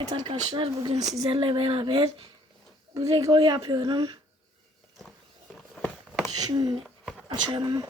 Evet arkadaşlar bugün sizlerle beraber bu Lego yapıyorum. Şimdi açalım.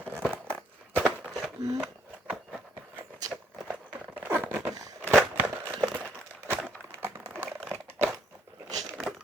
Şunu.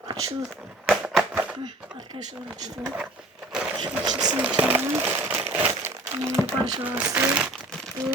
Açıl. Arkadaşlar açtı. Şimdi çıksın içinden. Bunun parçası bu.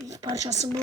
Bir parçası bu.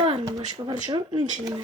Kadar mı? Başka parça yok mu içinde?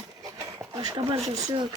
Başka parçası yok.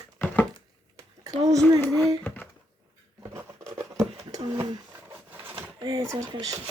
Kılavuz nerede? Tamam. Evet arkadaşlar.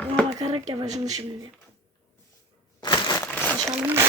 Buna bakarak yapacağım şimdi. Açalım ya.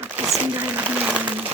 Bak bismillahirrahmanirrahim.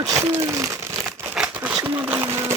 Açın. Açılmadı ya.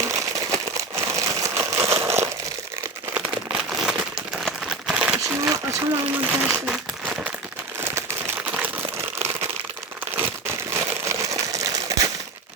Açamam, açamam arkadaşlar.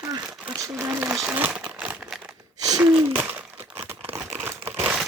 Hah, açıldı arkadaşlar. Şimdi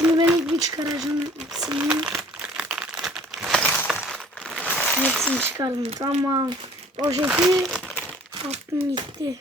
şunu ben bir çıkaracağım hepsini. Hepsini çıkardım. Tamam. Poşeti attım gitti.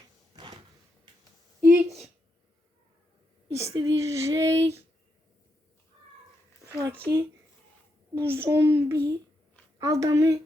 İlk istediği şey Fakir bu zombi adamı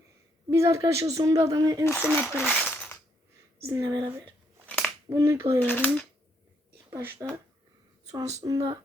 biz arkadaşlar zombi adamı en son yaparız. Sizinle beraber. Bunu koyuyorum. İlk başta. Sonrasında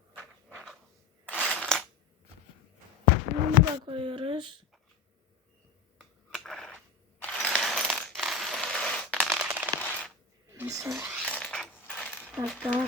bunu da koyuyoruz. Mesela hatta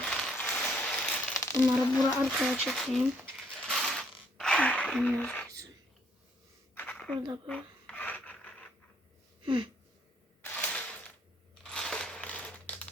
bunları buraya arkaya çekeyim. Burada bu. Hı.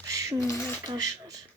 Şimdi arkadaşlar.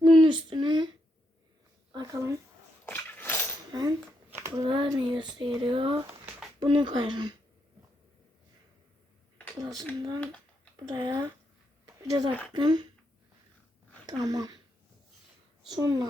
Bunun üstüne bakalım. Burada ne gösteriyor? Bunu koyarım. Burasından buraya bir taktım. Tamam. Sonra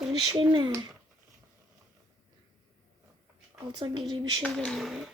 Böyle şey ne? Alta gri bir şey gelmedi.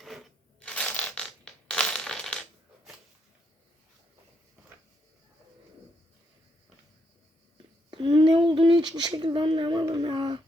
Ne olduğunu hiçbir şekilde anlayamadım ya.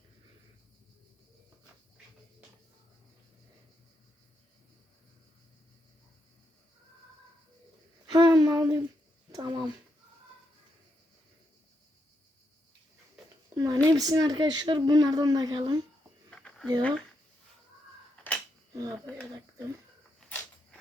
Ha anladım. Tamam. Bunların hepsini arkadaşlar bunlardan takalım diyor. Buna böyle taktım.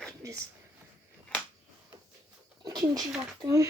İkincisi. İkinci taktım.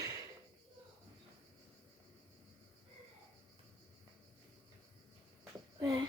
Ve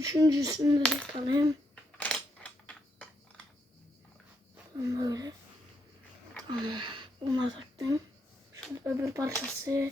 üçüncüsünü de takalım. Böyle. Tamam. Bunları taktım. Şimdi öbür parçası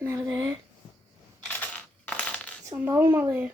nerede? Sanda olmalı.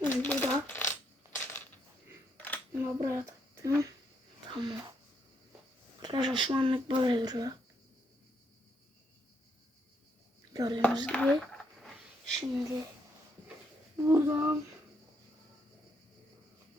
Hı, bu da. Bunu buraya taktım. Tamam. Arkadaşlar şu anlık böyle duruyor. Gördüğünüz gibi. Şimdi buradan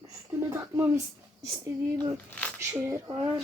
üstüne takmam is- istediği bir şeyler var.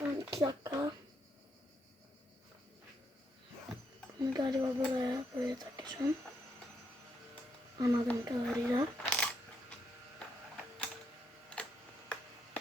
Ben iki dakika. Bunu galiba buraya böyle takacağım. Anladığım kadarıyla.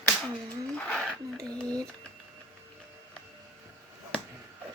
Tamam. Değil.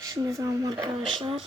Şimdi tamam arkadaşlar.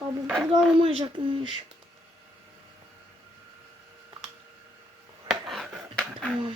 Abi burada olmayacakmış. Tamam.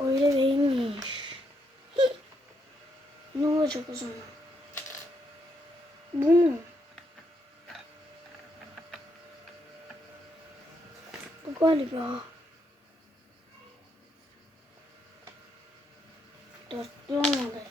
Öyle değilmiş. ne olacak o zaman? Bu mu? Bu galiba. Dörtlü olmalı.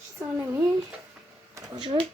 İki tane mi? Olacak.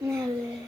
Nerede?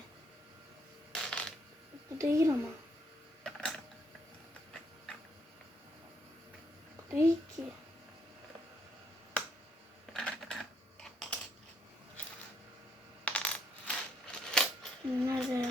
değil ama. Bu değil ki. Nerede ya?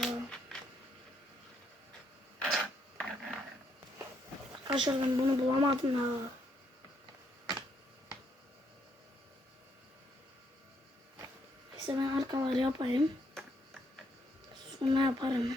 Arkadaşlar bunu bulamadım ya. Neyse arkaları yapayım. Sonra yaparım.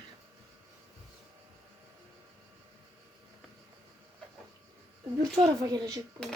Öbür tarafa gelecek bu.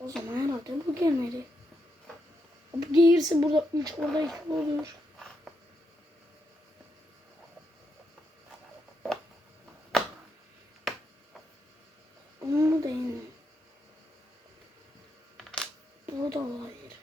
O zaman herhalde bu gelmedi. Bu gelirse burada 3 orada 2 olur. Bunun mu değil mi? Bu da olabilir.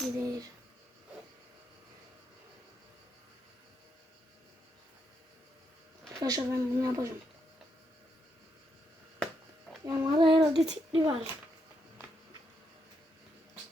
Değil. Arkadaşlar ben bunu yapacağım. Yanlarda herhalde tekli var.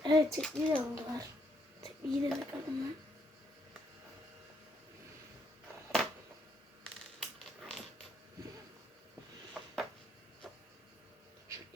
Evet tekli de oldular. Tekliyi de bakalım ben.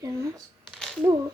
Gelmez. Bu.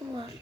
Bu var.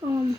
Tamam.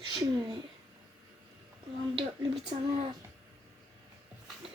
Şimdi buradan dörtlü bir tane.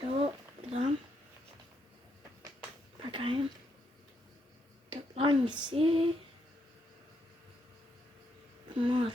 Diyor buradan. Bakayım. Dörtlü hangisi? Bunlar.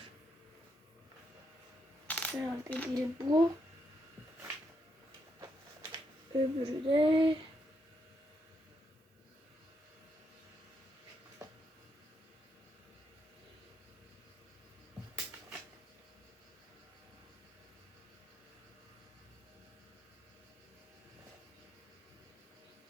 Herhalde biri bu. Öbürü de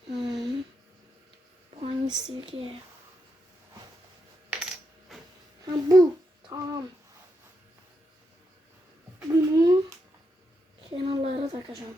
Hmm. Bu hangisi ki? Ha bu. Tamam. Bunu kenarlara takacağım.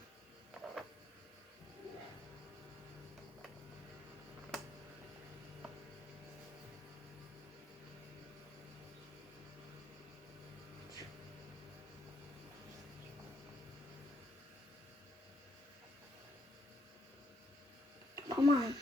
Aman.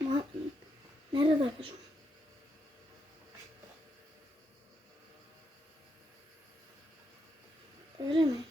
Ma Nerede takacağım? Öyle mi?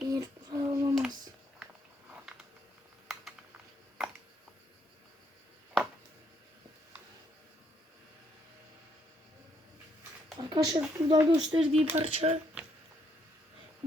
Değil, buraya olamaz. Arkadaşlar burada gösterdiği parça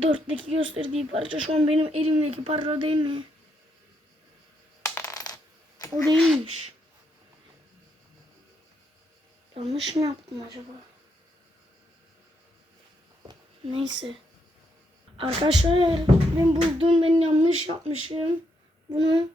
dörtteki gösterdiği parça şu an benim elimdeki parça değil mi? O değilmiş. Yanlış mı yaptım acaba? Neyse. Arkadaşlar ben buldum ben yanlış yapmışım. Bunu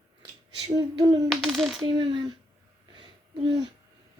şimdi durun bir düzelteyim hemen. Bunu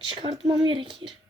çıkartmam gerekir.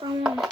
Tamam.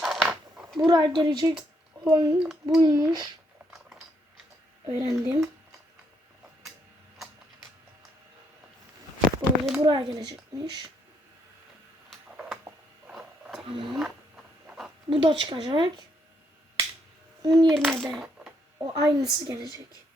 Buraya gelecek olan buymuş. Öğrendim. Böyle buraya gelecekmiş. Tamam. Bu da çıkacak. Onun yerine de o aynısı gelecek.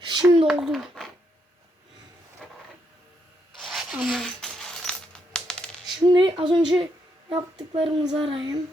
Şimdi oldu. Ama Şimdi az önce yaptıklarımızı arayın.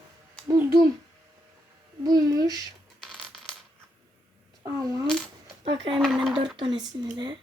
Buldum. Bulmuş. Tamam. Bakayım hemen dört tanesini de.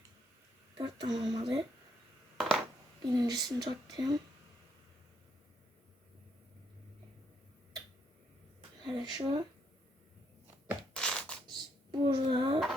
Dört tane olmalı. Birincisini taktım. Nerede şu? Burada.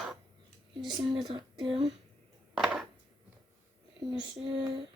İkincisini de taktım. Üçüncüsü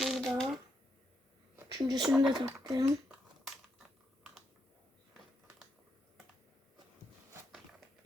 burada. Üçüncüsünü de taktım.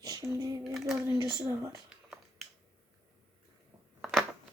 Şimdi bir dördüncüsü de var.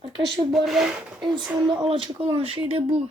Arkadaşlar bu arada en sonunda alacak olan şey de bu.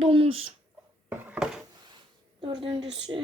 Domuz. Dördüncüsü.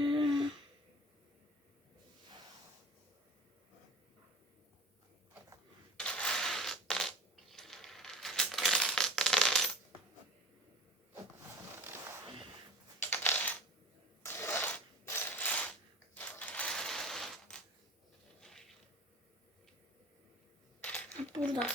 Burada.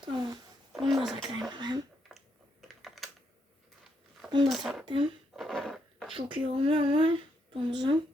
Tamam. Bunu da takayım hemen. Bunu da taktım. Çok iyi olmuyor ama domuzum.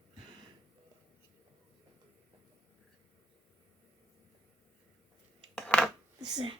Neyse.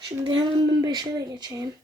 Şimdi hemen ben 5'e de geçeyim.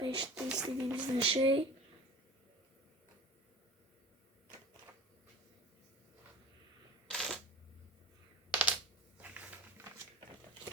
5'te istediğimiz de şey.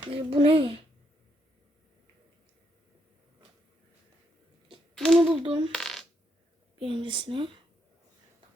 Ee, Bu ne? Bunu buldum. Birincisini.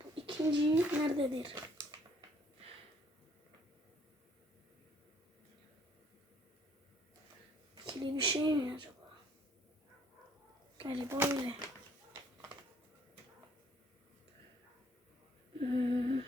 Bu ikinci nerededir? İkili bir şey mi acaba? Galiba öyle. Hmm,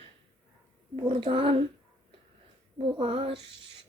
buradan bu var.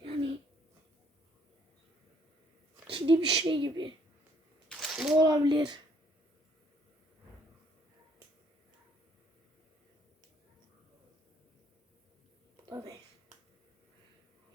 Yani ikili bir şey gibi. Bu olabilir. Değil.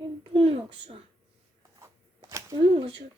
E, bu mu yoksa? Ne mi olacak?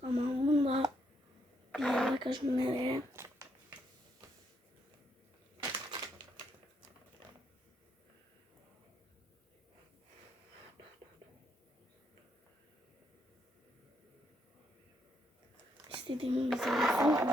Tamam bunu da bir bakacağım nereye?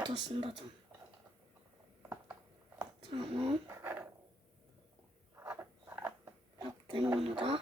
Ortasında tam. Tamam. Yaptım onu da.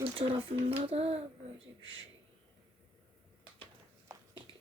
Bu tarafında da böyle bir şey.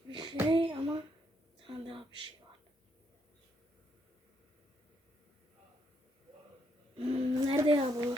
Bir şey ama bir tane daha bir şey var. Hmm, nerede ya bu?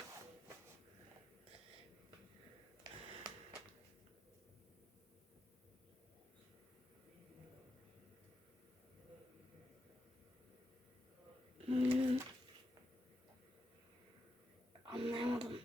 Hmm. Anlayamadım.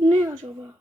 Ne acaba?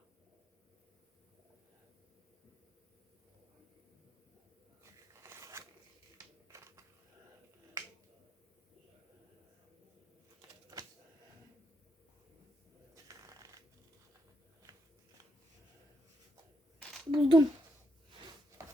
Buldum.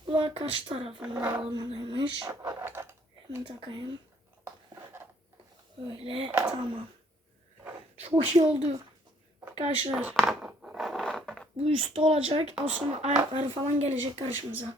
Bu karşı tarafında olmalıymış. Hemen takayım. Böyle tamam. Çok iyi oldu. Arkadaşlar. Bu üstte olacak. Az sonra ayakları falan gelecek karşımıza.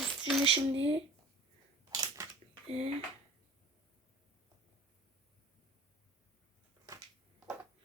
Üstüne şimdi bir de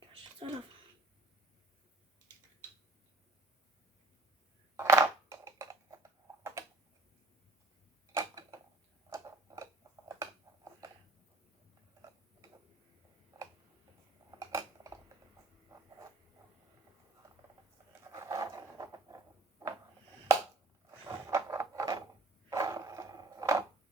karşı taraf.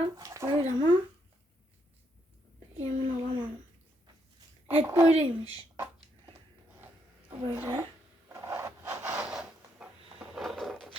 Galiba öyle ama emin olamam. Evet böyleymiş. Böyle.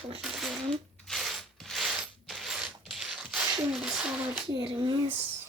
Boşaltıyorum. Şimdi sıradaki yerimiz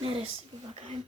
neresi bir bakayım.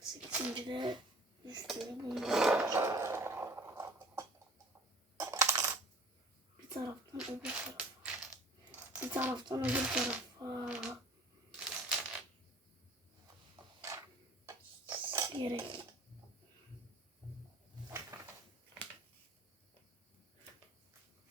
Sekizinci de üstünü buluyoruz. Bir taraftan öbür tarafa. Bir taraftan öbür tarafa. Gerek.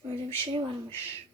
Böyle bir şey varmış.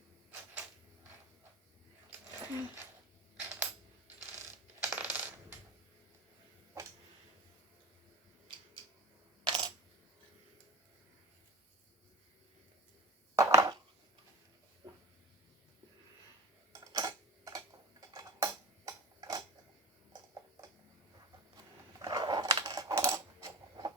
Hı.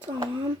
Tamam.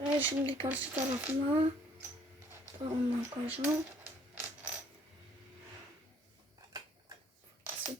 Arkadaşlar şimdi karşı tarafına da ondan koyacağım.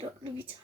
Dörtlü bir tane.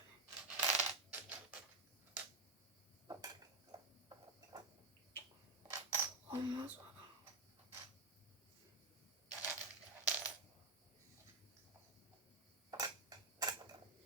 Olmaz o.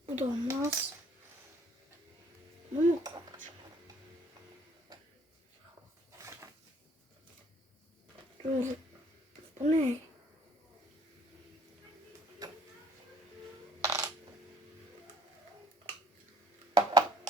Bu da olmaz. Bu mu koyacağım? Dur. Bu ne?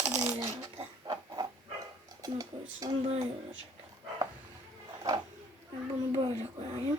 Böyle herhalde. Bunu koysam iyi olacak. Ben bunu böyle koyayım.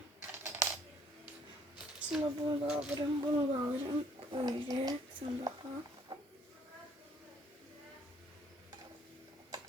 Aslında bunu da alırım, bunu da alırım. Böyle. Sen daha.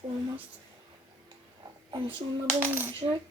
Olmaz. En sonunda bu olmayacak.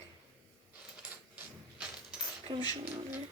Karışımları.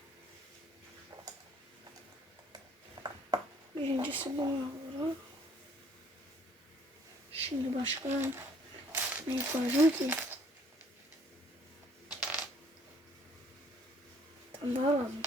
Birincisi bunu alıyorum. Şimdi başka ne koyacağım ki? Tam daha lazım.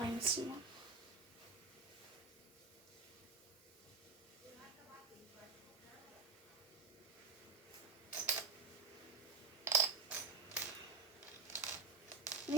Aynısından.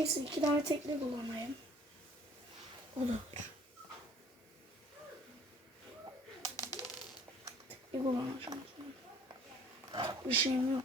Neyse iki tane. O da olur. O zaman. Bir şeyim yok.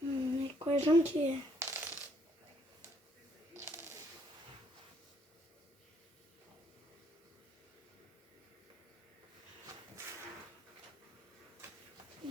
Hmm, ne koyacağım ki?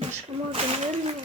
Başka malzemeler mi var?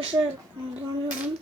Arkadaşlar kullanıyorum.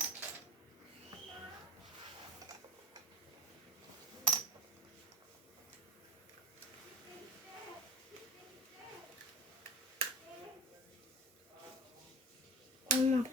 Olmadı.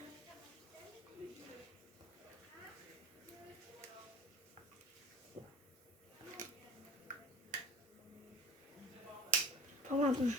Yapamadım.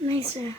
Neyse.